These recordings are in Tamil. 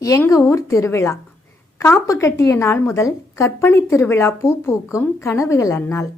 எங்க ஊர் திருவிழா. காப்பு கட்டிய நாள் முதல் கற்பனை திருவிழா பூ பூக்கும் கனவுகள் அந்நாள்.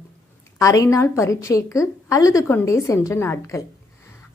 அரை நாள் பரீட்சைக்கு அழுது கொண்டே சென்ற நாட்கள்.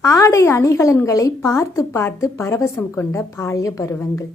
ஆடை அணிகலன்களை பார்த்து பார்த்து பரவசம் கொண்ட பால்ய பருவங்கள்.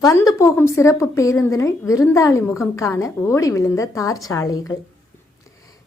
வந்து போகும் சிறப்பு பேருந்தினில் விருந்தாளி முகம் காண ஓடி விழுந்த தார் சாலைகள்.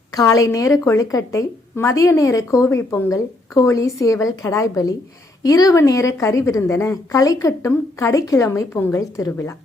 காலை நேர கொழுக்கட்டை மதிய நேர கோவில் பொங்கல் கோழி சேவல் கடாய்பலி இரவு நேர கறி விருந்தென களை கட்டும் கடைக்கிழமை பொங்கல் திருவிழா.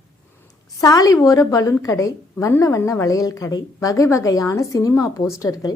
சாலை ஓர பலூன் கடை வண்ண வண்ண வளையல் கடை வகை வகையான சினிமா போஸ்டர்கள்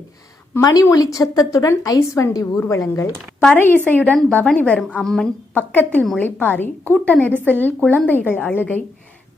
மணி ஒளி சத்தத்துடன் ஐஸ் வண்டி ஊர்வலங்கள் பறை இசையுடன் பவனி வரும் அம்மன் பக்கத்தில் முளைப்பாரி கூட்ட நெரிசலில் குழந்தைகள் அழுகை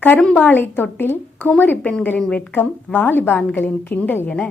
கரும்பாலை தொட்டில் குமரி பெண்களின் வெட்கம் வாலிபான்களின் கிண்டல் என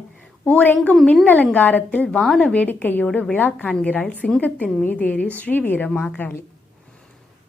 ஊரெங்கும் மின்னலங்காரத்தில் வான வேடிக்கையோடு விழா காண்கிறாள் சிங்கத்தின் மீதேறி ஸ்ரீவீர மாகாளி.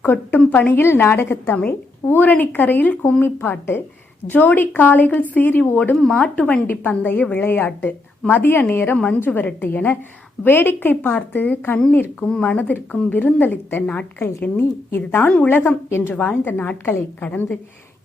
கொட்டும் பணியில் நாடகத்தமிழ் ஊரணிக்கரையில் கும்மிப்பாட்டு ஜோடி காளைகள் சீறி ஓடும் மாட்டு வண்டி பந்தய விளையாட்டு மதிய நேர மஞ்சு விரட்டு என வேடிக்கை பார்த்து கண்ணிற்கும் மனதிற்கும் விருந்தளித்த நாட்கள் எண்ணி இதுதான் உலகம் என்று வாழ்ந்த நாட்களை கடந்து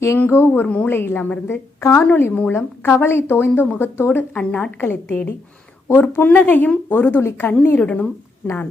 எங்கோ ஒரு மூலையில் அமர்ந்து காணொளி மூலம் கவலை தோய்ந்த முகத்தோடு அந்நாட்களை தேடி ஒரு புன்னகையும் ஒரு துளி கண்ணீருடனும் நான்